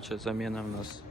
Коротше, заміна в нас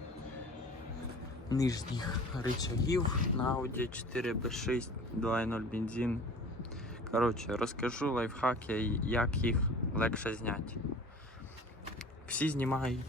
нижніх рычагів на Audi 4B6 2.0 бензин. Коротше, розкажу лайфхаки, як їх легше зняти. Всі знімають.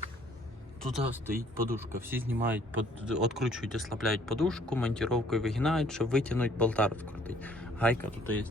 Тут стоїть подушка, всі знімають, под... откручують, ослабляють подушку, монтировкою вигинають, щоб витягнути болта розкрутити. Гайка тут є.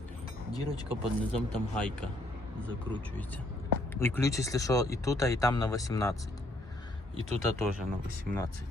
Дірочка під низом там гайка закручується. І ключ, якщо що, і тут, і там на 18. І тут теж на 18.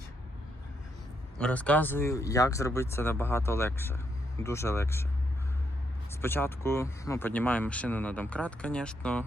Розказую, як зробити це набагато легше. Дуже легше. Спочатку ну, піднімаємо машину на домкрат, звісно.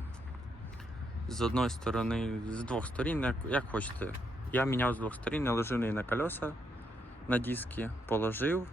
З одної сторони, з двох сторін, як, як хочете. Я міняв з двох сторін, наложив неї на колеса на диски, положив,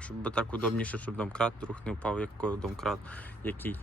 щоб так удобніше, щоб домкрат вдруг не впав, як домкрат який.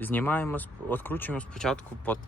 Знімаємо, відкручуємо спочатку під,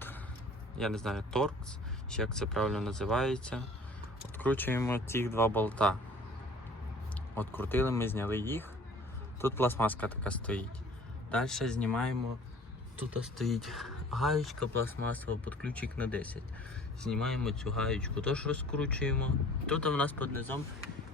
я не знаю, торкс, чи як це правильно називається. Відкручуємо ці два болта. Открутили ми, зняли їх. Тут пластмаска така стоїть. Далі знімаємо. Тут стоїть гаєчка пластмасова під ключик на 10. Знімаємо цю гаєчку, теж розкручуємо. Тут у нас під низом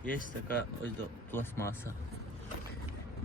є така ось пластмаса.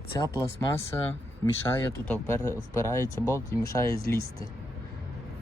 Ця пластмаса мішає тут, впирається болт і мішає злізти.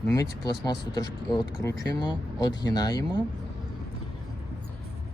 Ну, Ми цю пластмасу трошки відкручуємо, відгинаємо.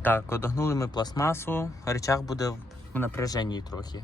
Так, одогнули ми пластмасу, речах буде в напряженні трохи.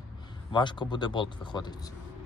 Важко буде болт виходити.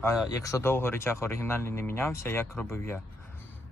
А якщо довго речах оригінальний не мінявся, як робив я?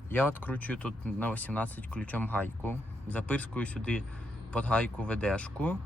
Я відкручую тут на 18 ключом гайку, запирскую сюди під гайку ведешку.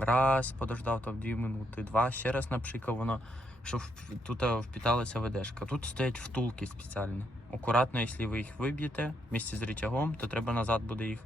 Раз, подождав там 2 минути, два, ще раз напшикав воно, щоб тут е, впіталася ведешка. Тут стоять втулки спеціальні. Акуратно, якщо ви їх виб'єте місці з рычагом, то треба назад буде їх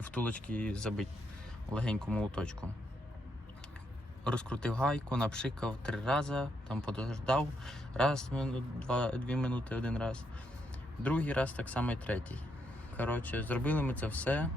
втулочки забити легенько молоточком. Розкрутив гайку, напшикав три рази, там подождав. Раз, два, дві минути один раз. Другий раз так само і третій. Коротше, зробили ми це все.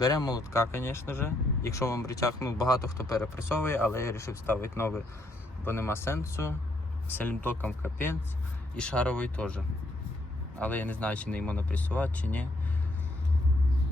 Беремо молотка, звісно ж. Якщо вам речах, ну багато хто перепресовує, але я вирішив ставити новий, бо нема сенсу. Селімтоком капець і шаровий теж. Але я не знаю, чи не йому напресувати, чи ні.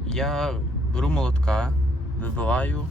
Я беру молотка, вибиваю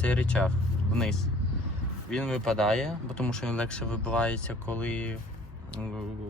цей речах вниз. Він випадає, бо тому що він легше вибивається, коли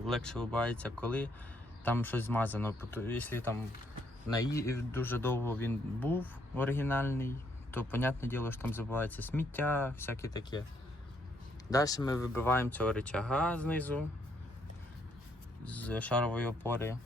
легше вибивається, коли там щось змазано. Якщо там на дуже довго він був оригінальний, то понятне діло, що там забувається сміття, всяке таке. Далі ми вибиваємо цього речага знизу з шарової опори.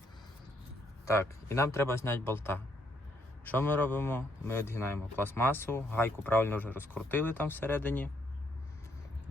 Так, і нам треба зняти болта. Що ми робимо? Ми відгинаємо пластмасу, гайку правильно вже розкрутили там всередині.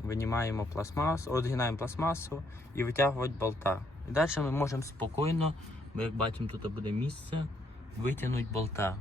Винімаємо пластмасу, відгинаємо пластмасу і витягувати болта. І далі ми можемо спокійно, бо як бачимо, тут буде місце, витягнути болта.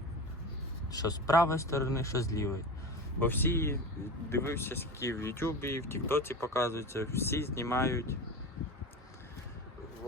Що з правої сторони, що з лівої. Бо всі дивився, які в Ютубі, в Тіктоці показуються, всі знімають,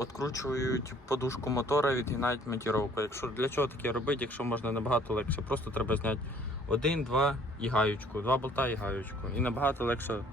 відкручують подушку мотора, відгинають монтировку. Якщо для чого таке робити, якщо можна набагато легше, просто треба зняти один, два і гаючку, два болта і гаючку. І набагато легше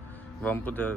вам буде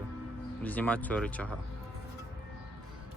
знімати цього рычага.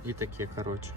І таке, коротше.